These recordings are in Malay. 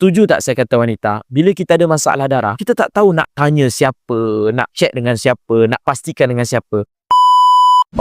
Setuju tak saya kata wanita? Bila kita ada masalah darah, kita tak tahu nak tanya siapa, nak check dengan siapa, nak pastikan dengan siapa.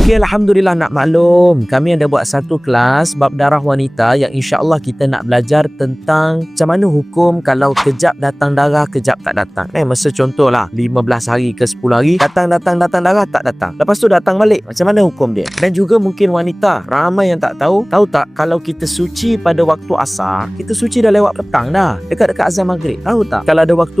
Okey, Alhamdulillah nak maklum. Kami ada buat satu kelas bab darah wanita yang insya-Allah kita nak belajar tentang macam mana hukum kalau kejap datang darah, kejap tak datang. Eh, masa contohlah 15 hari ke 10 hari, datang datang datang darah tak datang. Lepas tu datang balik. Macam mana hukum dia? Dan juga mungkin wanita, ramai yang tak tahu, tahu tak kalau kita suci pada waktu asar, kita suci dah lewat petang dah. Dekat-dekat azan maghrib. Tahu tak? Kalau ada waktu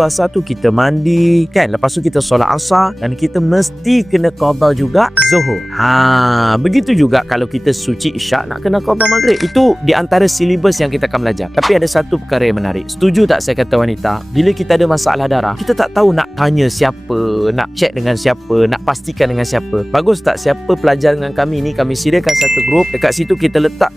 asar tu kita mandi, kan? Lepas tu kita solat asar dan kita mesti kena qada juga zuhur. Ha, begitu juga kalau kita suci isyak nak kena qada maghrib. Itu di antara silibus yang kita akan belajar. Tapi ada satu perkara yang menarik. Setuju tak saya kata wanita? Bila kita ada masalah darah, kita tak tahu nak tanya siapa, nak check dengan siapa, nak pastikan dengan siapa. Bagus tak siapa pelajar dengan kami ni? Kami sediakan satu grup. Dekat situ kita letak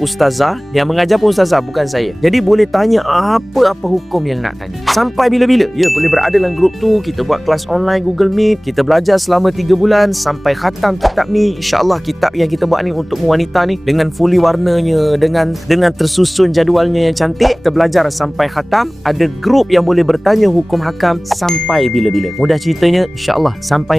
ustazah yang mengajar pun ustazah bukan saya. Jadi boleh tanya apa-apa hukum yang nak tanya. Sampai bila-bila? Ya, boleh berada dalam grup tu. Kita buat kelas online Google Meet. Kita belajar selama 3 bulan sampai khatam kitab ni. InsyaAllah kitab yang kita buat ni untuk wanita ni dengan fully warnanya, dengan dengan tersusun jadualnya yang cantik. Kita belajar sampai khatam. Ada grup yang boleh bertanya hukum hakam sampai bila-bila. Mudah ceritanya, insyaAllah sampai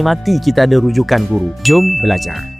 mati kita ada rujukan guru. Jom belajar.